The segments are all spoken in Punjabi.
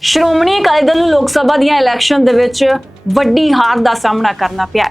ਸ਼੍ਰੋਮਣੀ ਅਕਾਲੀ ਦਲ ਨੂੰ ਲੋਕ ਸਭਾ ਦੀਆਂ ਇਲੈਕਸ਼ਨ ਦੇ ਵਿੱਚ ਵੱਡੀ ਹਾਰ ਦਾ ਸਾਹਮਣਾ ਕਰਨਾ ਪਿਆ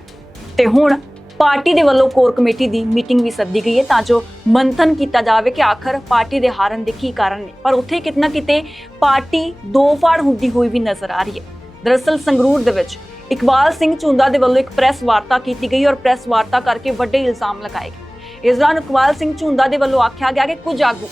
ਤੇ ਹੁਣ ਪਾਰਟੀ ਦੇ ਵੱਲੋਂ ਕੋਰ ਕਮੇਟੀ ਦੀ ਮੀਟਿੰਗ ਵੀ ਸੱਦੀ ਗਈ ਹੈ ਤਾਂ ਜੋ ਮੰਥਨ ਕੀਤਾ ਜਾਵੇ ਕਿ ਆਖਰ ਪਾਰਟੀ ਦੇ ਹਾਰਨ ਦੇ ਕੀ ਕਾਰਨ ਨੇ। ਪਰ ਉੱਥੇ ਕਿਤਨਾ ਕਿਤੇ ਪਾਰਟੀ ਦੋ ਫਾੜ ਹੁੰਦੀ ਹੋਈ ਵੀ ਨਜ਼ਰ ਆ ਰਹੀ ਹੈ। ਦਰਅਸਲ ਸੰਗਰੂਰ ਦੇ ਵਿੱਚ ਇਕਬਾਲ ਸਿੰਘ ਝੁੰਦਾ ਦੇ ਵੱਲੋਂ ਇੱਕ ਪ੍ਰੈਸ ਵਾਰਤਾ ਕੀਤੀ ਗਈ ਔਰ ਪ੍ਰੈਸ ਵਾਰਤਾ ਕਰਕੇ ਵੱਡੇ ਇਲਜ਼ਾਮ ਲਗਾਏ ਗਏ। ਇਸ ਦੌਰਾਨ ਇਕਬਾਲ ਸਿੰਘ ਝੁੰਦਾ ਦੇ ਵੱਲੋਂ ਆਖਿਆ ਗਿਆ ਕਿ ਕੁਝ ਆਗੂ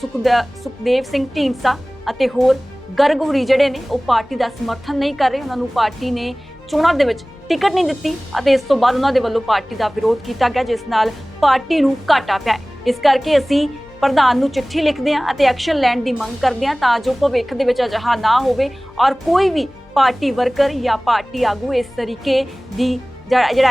ਸੁਖਦ- ਸੁਖਦੇਵ ਸਿੰਘ ਢੀਂਡਸਾ ਅਤੇ ਹੋਰ ਗਰਗਹੁਰੀ ਜਿਹੜੇ ਨੇ, ਉਹ ਪਾਰਟੀ ਦਾ ਸਮਰਥਨ ਨਹੀਂ ਕਰ ਰਹੇ। ਉਹਨਾਂ ਨੂੰ ਪਾਰਟੀ ਨੇ ਚੋਣਾਂ ਦੇ ਵਿੱਚ ਟਿਕਟ ਨਹੀਂ ਦਿੱਤੀ ਅਤੇ ਇਸ ਤੋਂ ਬਾਅਦ ਉਹਨਾਂ ਦੇ ਵੱਲੋਂ ਪਾਰਟੀ ਦਾ ਵਿਰੋਧ ਕੀਤਾ ਗਿਆ, ਜਿਸ ਨਾਲ ਪਾਰਟੀ ਨੂੰ ਘਾਟਾ ਪਿਆ ਇਸ ਕਰਕੇ ਅਸੀਂ ਪ੍ਰਧਾਨ ਨੂੰ ਚਿੱਠੀ ਲਿਖਦੇ ਹਾਂ ਅਤੇ ਐਕਸ਼ਨ ਲੈਣ ਦੀ ਮੰਗ ਕਰਦੇ ਹਾਂ ਤਾਂ ਜੋ ਭਵਿੱਖ ਦੇ ਵਿੱਚ ਅਜਿਹਾ ਨਾ ਹੋਵੇ ਔਰ ਕੋਈ ਵੀ ਪਾਰਟੀ ਵਰਕਰ ਜਾਂ ਪਾਰਟੀ ਆਗੂ ਇਸ ਤਰੀਕੇ ਦੀ ਜਿਹੜਾ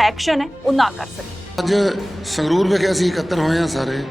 ਐਕਸ਼ਨ ਹੈ, ਉਹ ਨਾ ਕਰ ਸਕੇ। ਅੱਜ ਸੰਗਰੂਰ ਵਿਖੇ ਅਸੀਂ ਇਕੱਤਰ ਹੋਏ ਹਾਂ ਸਾਰੇ।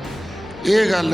ਇਹ ਗੱਲ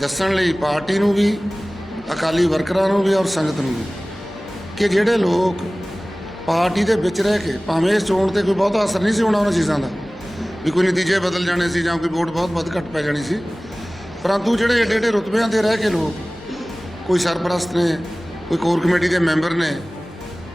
ਦੱਸਣ ਲਈ ਪਾਰਟੀ ਨੂੰ ਵੀ ਅਕਾਲੀ ਵਰਕਰਾਂ ਨੂੰ ਵੀ ਔਰ ਸੰਗਤ ਨੂੰ ਵੀ, ਕਿ ਜਿਹੜੇ ਲੋਕ ਪਾਰਟੀ ਦੇ ਵਿੱਚ ਰਹਿ ਕੇ ਭਾਵੇਂ ਇਸ ਚੋਣ ਤੇ ਕੋਈ ਬਹੁਤਾ ਅਸਰ ਨਹੀਂ ਸੀ ਹੋਣਾ ਉਹਨਾਂ ਚੀਜ਼ਾਂ ਦਾ, ਵੀ ਕੋਈ ਨਤੀਜੇ ਬਦਲ ਜਾਣੇ ਸੀ ਜਾਂ ਕੋਈ ਵੋਟ ਬਹੁਤ ਵੱਧ ਘੱਟ ਪੈ ਜਾਣੀ ਸੀ। ਪਰੰਤੂ ਜਿਹੜੇ ਏਡੇ ਏਡੇ ਰੁਤਬਿਆਂ ਤੇ ਰਹਿ ਕੇ ਲੋਕ, ਕੋਈ ਸਰਪ੍ਰਸਤ ਨੇ, ਕੋਈ ਕੋਰ ਕਮੇਟੀ ਦੇ ਮੈਂਬਰ ਨੇ,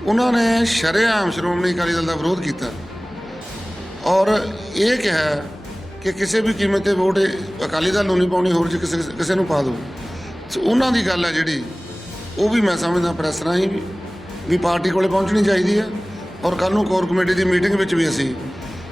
ਉਹਨਾਂ ਨੇ ਸ਼ਰੇਆਮ ਸ਼੍ਰੋਮਣੀ ਅਕਾਲੀ ਦਲ ਦਾ ਵਿਰੋਧ ਕੀਤਾ। ਔਰ ਇਹ ਕਿਹਾ ਕਿ ਕਿਸੇ ਵੀ ਕੀਮਤ ਤੇ ਵੋਟ ਅਕਾਲੀ ਦਲ ਨੂੰ ਨਹੀਂ ਪਾਉਣੀ, ਹੋਰ ਜੇ ਕਿਸੇ ਕਿਸੇ ਨੂੰ ਪਾ ਦਿਓ। ਸੋ ਉਹਨਾਂ ਦੀ ਗੱਲ ਹੈ ਜਿਹੜੀ, ਉਹ ਵੀ ਮੈਂ ਸਮਝਦਾ ਪ੍ਰੈਸ ਰਾਹੀਂ ਵੀ ਪਾਰਟੀ ਕੋਲੇ ਪਹੁੰਚਣੀ ਚਾਹੀਦੀ ਹੈ ਔਰ ਕੱਲ ਨੂੰ ਕੋਰ ਕਮੇਟੀ ਦੀ ਮੀਟਿੰਗ ਵਿੱਚ ਵੀ ਅਸੀਂ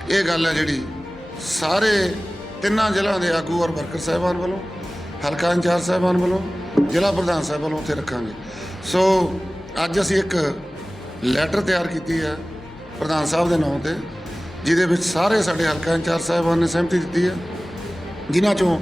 ਇਹ ਗੱਲ ਹੈ ਜਿਹੜੀ, ਸਾਰੇ ਤਿੰਨਾਂ ਜ਼ਿਲ੍ਹਿਆਂ ਦੇ ਆਗੂ ਔਰ ਵਰਕਰ ਸਾਹਿਬਾਨ ਵੱਲੋਂ, ਹਲਕਾ ਇੰਚਾਰਜ ਸਾਹਿਬਾਨ ਵੱਲੋਂ, ਜ਼ਿਲ੍ਹਾ ਪ੍ਰਧਾਨ ਸਾਹਿਬ ਵੱਲੋਂ ਉੱਥੇ ਰੱਖਾਂਗੇ। ਸੋ ਅੱਜ ਅਸੀਂ ਇੱਕ ਲੈਟਰ ਤਿਆਰ ਕੀਤੀ ਹੈ ਪ੍ਰਧਾਨ ਸਾਹਿਬ ਦੇ ਨਾਂ ਤੇ, ਜਿਹਦੇ ਵਿੱਚ ਸਾਰੇ ਸਾਡੇ ਹਲਕਾ ਇੰਚਾਰਜ ਸਾਹਿਬਾਨ ਨੇ ਸਹਿਮਤੀ ਦਿੱਤੀ ਹੈ, ਜਿਨ੍ਹਾਂ ਚੋਂ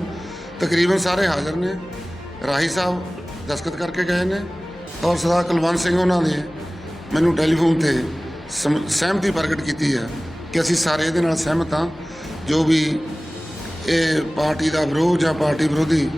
ਤਕਰੀਬਨ ਸਾਰੇ ਹਾਜ਼ਰ ਨੇ। ਰਾਹੀ ਸਾਹਿਬ ਦਸਖਤ ਕਰਕੇ ਗਏ ਨੇ ਔਰ ਸਰਦਾਰ ਕੁਲਵੰਤ ਸਿੰਘ ਉਹਨਾਂ ਨੇ ਮੈਨੂੰ ਟੈਲੀਫੋਨ ਤੇ ਸਮ- ਸਹਿਮਤੀ ਪ੍ਰਗਟ ਕੀਤੀ ਹੈ ਕਿ ਅਸੀਂ ਸਾਰੇ ਇਹਦੇ ਨਾਲ ਸਹਿਮਤ ਹਾਂ, ਜੋ ਵੀ ਇਹ ਪਾਰਟੀ ਦਾ ਵਿਰੋਧ ਜਾਂ ਪਾਰਟੀ ਵਿਰੋਧੀ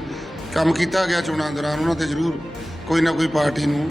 ਕੰਮ ਕੀਤਾ ਗਿਆ ਚੋਣਾਂ ਦੌਰਾਨ, ਉਹਨਾਂ ਤੇ ਜ਼ਰੂਰ ਕੋਈ ਨਾ ਕੋਈ ਪਾਰਟੀ ਨੂੰ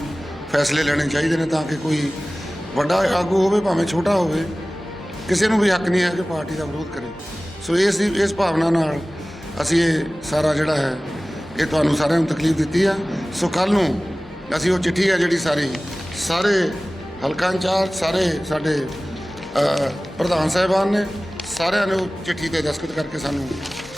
ਫੈਸਲੇ ਲੈਣੇ ਚਾਹੀਦੇ ਨੇ ਤਾਂ ਕਿ ਕੋਈ ਵੱਡਾ ਆਗੂ ਹੋਵੇ, ਭਾਵੇਂ ਛੋਟਾ ਹੋਵੇ, ਕਿਸੇ ਨੂੰ ਵੀ ਹੱਕ ਨਹੀਂ ਹੈ ਕਿ ਪਾਰਟੀ ਦਾ ਵਿਰੋਧ ਕਰੇ। ਸੋ ਇਸ ਦੀ, ਇਸ ਭਾਵਨਾ ਨਾਲ ਅਸੀਂ ਇਹ ਸਾਰਾ ਜਿਹੜਾ ਹੈ ਇਹ ਤੁਹਾਨੂੰ ਸਾਰਿਆਂ ਨੂੰ ਤਕਲੀਫ ਦਿੱਤੀ ਆ। ਸੋ ਕੱਲ ਨੂੰ ਅਸੀਂ ਉਹ ਚਿੱਠੀ ਹੈ ਜਿਹੜੀ ਸਾਰੀ ਸਾਰੇ ਹਲਕਾ ਇੰਚਾਰਜ ਸਾਰੇ ਸਾਡੇ ਪ੍ਰਧਾਨ ਸਾਹਿਬਾਨ ਨੇ ਸਾਰਿਆਂ ਨੇ ਉਹ ਚਿੱਠੀ ਤੇ ਦਸਤਖਤ ਕਰਕੇ ਸਾਨੂੰ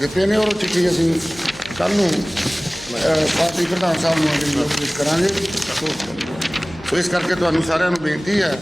ਦਿੱਤੇ ਨੇ ਔਰ ਉਹ ਚਿੱਠੀ ਅਸੀਂ ਕੱਲ ਨੂੰ ਅ, ਪਾਰਟੀ ਪ੍ਰਧਾਨ ਸਾਹਿਬ ਨੂੰ ਜਿਹੜੀ ਕਰਾਂਗੇ। ਸੋ ਇਸ ਕਰਕੇ ਤੁਹਾਨੂੰ ਸਾਰਿਆਂ ਨੂੰ ਬੇਨਤੀ ਹੈ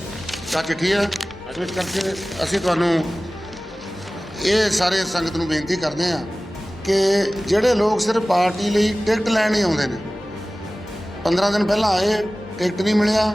ਤਾਂ ਚਿੱਠੀ ਹੈ ਇਸ ਕਰਕੇ ਅਸੀਂ ਤੁਹਾਨੂੰ ਇਹ ਸਾਰੇ ਸੰਗਤ ਨੂੰ ਬੇਨਤੀ ਕਰਦੇ ਹਾਂ ਕਿ ਜਿਹੜੇ ਲੋਕ ਸਿਰਫ ਪਾਰਟੀ ਲਈ ਟਿਕਟ ਲੈਣ ਹੀ ਆਉਂਦੇ ਨੇ। 15 ਦਿਨ ਪਹਿਲਾਂ ਆਏ, ਟਿਕਟ ਨਹੀਂ ਮਿਲਿਆ।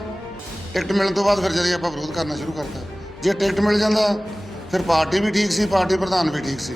ਟਿਕਟ ਮਿਲਣ ਤੋਂ ਬਾਅਦ ਫਿਰ ਜਦ ਆਪਾਂ ਵਿਰੋਧ ਕਰਨਾ ਸ਼ੁਰੂ ਕਰਤਾ। ਜੇ ਟਿਕਟ ਮਿਲ ਜਾਂਦਾ, ਫਿਰ ਪਾਰਟੀ ਵੀ ਠੀਕ ਸੀ, ਪਾਰਟੀ ਪ੍ਰਧਾਨ ਵੀ ਠੀਕ ਸੀ।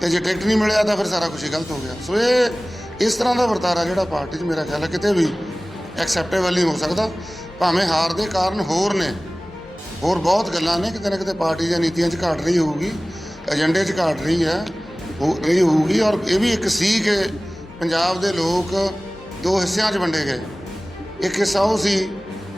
ਤੇ ਜੇ ਟਿਕਟ ਨਹੀਂ ਮਿਲਿਆ ਤਾਂ ਫਿਰ ਸਾਰਾ ਕੁਝ ਗਲਤ ਹੋ ਗਿਆ। ਸੋ ਇਹ ਇਸ ਤਰ੍ਹਾਂ ਦਾ ਵਰਤਾਰਾ ਜਿਹੜਾ ਪਾਰਟੀ 'ਚ ਮੇਰਾ ਖਿਆਲ ਹੈ ਕਿਤੇ ਵੀ ਐਕਸੈਪਟੇਬਲ ਨਹੀਂ ਹੋ ਸਕਦਾ। ਭਾਵੇਂ ਹਾਰ ਦੇ ਕਾਰਨ ਹੋਰ ਨੇ, ਹੋਰ ਬਹੁਤ ਗੱਲਾਂ ਨੇ। ਕਿਤੇ ਨਾ ਕਿਤੇ ਪਾਰਟੀ ਦੀਆਂ ਨੀਤੀਆਂ 'ਚ ਘਾਟ ਰਹੀ ਹੋਊਗੀ, ਏਜੰਡੇ 'ਚ ਘਾਟ ਰਹੀ ਹੈ। ਹੋ ਰਹੀ ਹੋਊਗੀ ਔਰ ਇਹ ਵੀ ਇੱਕ ਸੀ ਕਿ ਪੰਜਾਬ ਦੇ ਲੋਕ ਦੋ ਹਿੱਸਿਆਂ 'ਚ ਵੰਡੇ ਗਏ। ਇੱਕ ਹਿੱਸਾ ਉਹ ਸੀ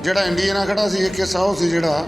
ਜਿਹੜਾ ਇੰਡੀਆ ਨਾਲ ਖੜਾ ਸੀ, ਇੱਕ ਹਿੱਸਾ ਉਹ ਸੀ ਜਿਹੜਾ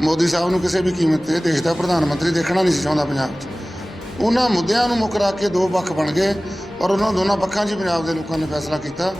ਮੋਦੀ ਸਾਹਿਬ ਨੂੰ ਕਿਸੇ ਵੀ ਕੀਮਤ ਤੇ ਦੇਸ਼ ਦਾ ਪ੍ਰਧਾਨ ਮੰਤਰੀ ਦੇਖਣਾ ਨਹੀਂ ਸੀ ਚਾਹੁੰਦਾ ਪੰਜਾਬ 'ਚ। ਉਹਨਾਂ ਮੁੱਦਿਆਂ ਨੂੰ ਮੁੱਖ ਰੱਖ ਕੇ ਦੋ ਪੱਖ ਬਣ ਗਏ ਔਰ ਉਹਨਾਂ ਦੋਨਾਂ ਪੱਖਾਂ 'ਚ ਹੀ ਪੰਜਾਬ ਦੇ ਲੋਕਾਂ ਨੇ ਫੈਸਲਾ ਕੀਤਾ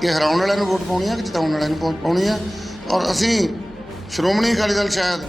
ਕਿ ਹਰਾਉਣ ਵਾਲਿਆਂ ਨੂੰ ਵੋਟ ਪਾਉਣੀ ਹੈ ਕਿ ਜਿਤਾਉਣ ਵਾਲਿਆਂ ਨੂੰ ਪਾ- ਪਾਉਣੀ ਹੈ ਔਰ ਅਸੀਂ ਸ਼੍ਰੋਮਣੀ ਅਕਾਲੀ ਦਲ ਸ਼ਾਇਦ,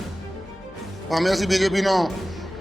ਭਾਵੇਂ ਅਸੀਂ ਬੀਜੇਪੀ ਨਾਲ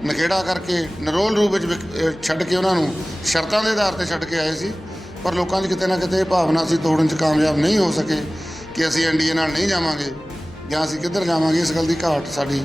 ਨਖੇੜਾ ਕਰਕੇ ਨਰੋਲ ਰੂਪ ਵਿੱਚ ਵਿਕ- ਅਹ ਛੱਡ ਕੇ ਉਹਨਾਂ ਨੂੰ ਸ਼ਰਤਾਂ ਦੇ ਆਧਾਰ ਤੇ ਛੱਡ ਕੇ ਆਏ ਸੀ। ਪਰ ਲੋਕਾਂ 'ਚ ਕਿਤੇ ਨਾ ਕਿਤੇ ਇਹ ਭਾਵਨਾ ਅਸੀਂ ਤੋੜਨ 'ਚ ਕਾਮਯਾਬ ਨਹੀਂ ਹੋ ਸਕੇ ਕਿ ਅਸੀਂ ਐਨਡੀਏ ਨਾਲ ਨਹੀਂ ਜਾਵਾਂਗੇ ਜਾਂ ਅਸੀਂ ਕਿੱਧਰ ਜਾਵਾਂਗੇ। ਇਸ ਗੱਲ ਦੀ ਘਾਟ ਸਾਡੀ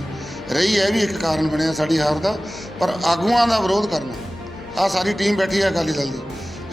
ਰਹੀ ਹੈ, ਇਹ ਵੀ ਇੱਕ ਕਾਰਨ ਬਣਿਆ ਸਾਡੀ ਹਾਰ ਦਾ। ਪਰ ਆਗੂਆਂ ਦਾ ਵਿਰੋਧ ਕਰਨਾ ਆ ਸਾਰੀ ਟੀਮ ਬੈਠੀ ਹੈ ਅਕਾਲੀ ਦਲ ਦੀ।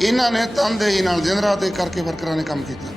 ਇਹਨਾਂ ਨੇ ਤਨਦੇਹੀ ਨਾਲ ਦਿਨ ਰਾਤ ਇੱਕ ਕਰਕੇ ਵਰਕਰਾਂ ਨੇ ਕੰਮ ਕੀਤਾ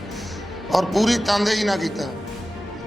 ਔਰ ਪੂਰੀ ਤਨਦੇਹੀ ਨਾਲ ਕੀਤਾ।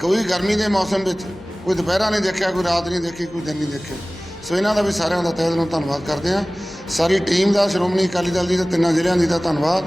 ਕੋਈ ਗਰਮੀ ਦੇ ਮੌਸਮ ਵਿੱਚ, ਕੋਈ ਦੁਪਹਿਰਾ ਨਹੀਂ ਦੇਖਿਆ, ਕੋਈ ਰਾਤ ਨਹੀਂ ਦੇਖੀ, ਕੋਈ ਦਿਨ ਨਹੀਂ ਦੇਖਿਆ। ਸੋ ਇਹਨਾਂ ਦਾ ਵੀ ਸਾਰਿਆਂ ਦਾ ਤਹਿ ਦਿਲੋਂ ਧੰਨਵਾਦ ਕਰਦੇ ਹਾਂ। ਸਾਰੀ ਟੀਮ ਦਾ, ਸ਼੍ਰੋਮਣੀ ਅਕਾਲੀ ਦਲ ਦੀ ਤੇ ਤਿੰਨਾਂ ਜ਼ਿਲ੍ਹਿਆਂ ਦੀ ਦਾ ਧੰਨਵਾਦ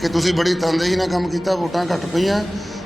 ਕਿ ਤੁਸੀਂ ਬੜੀ ਤਨਦੇਹੀ ਨਾਲ ਕੰਮ ਕੀਤਾ, ਵੋਟਾਂ ਘੱਟ ਪਈਆਂ।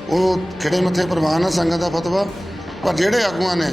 ਉਹ ਖਿੜੇ ਮੱਥੇ ਪ੍ਰਵਾਨ ਆ ਸੰਗਤ ਦਾ ਫਤਵਾ। ਪਰ ਜਿਹੜੇ ਆਗੂਆਂ ਨੇ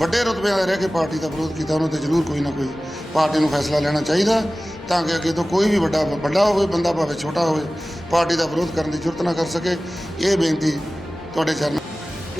ਵੱਡੇ ਰੁਤਬਿਆਂ ਦੇ ਰਹਿ ਕੇ ਪਾਰਟੀ ਦਾ ਵਿਰੋਧ ਕੀਤਾ, ਉਹਨਾਂ ਤੇ ਜ਼ਰੂਰ ਕੋਈ ਨਾ ਕੋਈ ਪਾਰਟੀ ਨੂੰ ਫੈਸਲਾ ਲੈਣਾ ਚਾਹੀਦਾ। ਤਾਂ ਕਿ ਅੱਗੇ ਤੋਂ ਕੋਈ ਵੀ ਵੱਡਾ ਵੱਡਾ ਹੋਵੇ, ਬੰਦਾ ਭਾਵੇਂ ਛੋਟਾ ਹੋਵੇ, ਪਾਰਟੀ ਦਾ ਵਿਰੋਧ ਕਰਨ ਦੀ ਜ਼ਰੂਰਤ ਨਾ ਕਰ ਸਕੇ। ਇਹ ਬੇਨਤੀ ਤੁਹਾਡੇ ਚਰਨ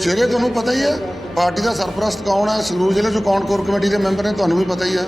ਚਿਹਰੇ ਤੁਹਾਨੂੰ ਪਤਾ ਹੀ ਹੈ ਪਾਰਟੀ ਦਾ ਸਰਪ੍ਰਸਤ ਕੌਣ ਹੈ ਸੰਗਰੂਰ ਜ਼ਿਲ੍ਹੇ 'ਚੋਂ ਕੌਣ ਕੋਰ ਕਮੇਟੀ ਦੇ ਮੈਂਬਰ ਨੇ, ਤੁਹਾਨੂੰ ਵੀ ਪਤਾ ਹੀ ਹੈ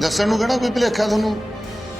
ਦੱਸਣ ਨੂੰ ਕਿਹੜਾ ਕੋਈ ਭਲੇਖਾ ਤੁਹਾਨੂੰ?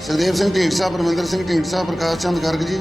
ਸੁਖਦੇਵ ਸਿੰਘ ਢੀਂਡਸਾ, ਪਰਮਿੰਦਰ ਸਿੰਘ ਢੀਂਡਸਾ, ਪ੍ਰਕਾਸ਼ ਚੰਦ ਗਰਗ ਜੀ,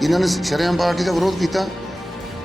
ਜਿਨ੍ਹਾਂ ਨੇ ਸ਼ਰਿਆਮ ਪਾਰਟੀ ਦਾ ਵਿਰੋਧ ਕੀਤਾ,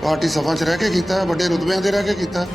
ਪਾਰਟੀ ਸਫ਼ਾਂ 'ਚ ਰਹਿ ਕੇ ਕੀਤਾ, ਵੱਡੇ ਰੁਤਬਿਆਂ ਤੇ ਰਹਿ ਕੇ ਕੀਤਾ,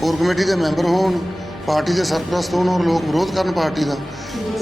ਕੋਰ ਕਮੇਟੀ ਦੇ ਮੈਂਬਰ ਹੋਣ, ਪਾਰਟੀ ਦੇ ਸਰਪ੍ਰਸਤ ਹੋਣ ਔਰ ਲੋਕ ਵਿਰੋਧ ਕਰਨ ਪਾਰਟੀ ਦਾ।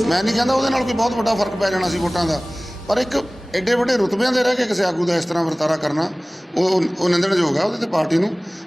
ਮੈਂ ਨਹੀਂ ਕਹਿੰਦਾ ਉਹਦੇ ਨਾਲ ਕੋਈ ਬਹੁਤ ਵੱਡਾ ਫ਼ਰਕ ਪੈ ਜਾਣਾ ਸੀ ਵੋਟਾਂ ਦਾ, ਪਰ ਇੱਕ ਐਡੇ ਵੱਡੇ ਰੁਤਬਿਆਂ ਦੇ ਰਹਿ ਕੇ ਕਿਸੇ ਆਗੂ ਦਾ ਇਸ ਤਰ੍ਹਾਂ ਵਰਤਾਰਾ ਕਰਨਾ, ਉਹ ਉਹ ਨਿੰਦਣਯੋਗ ਆ ਉਹਦੇ 'ਤੇ ਪਾਰਟੀ ਨੂੰ।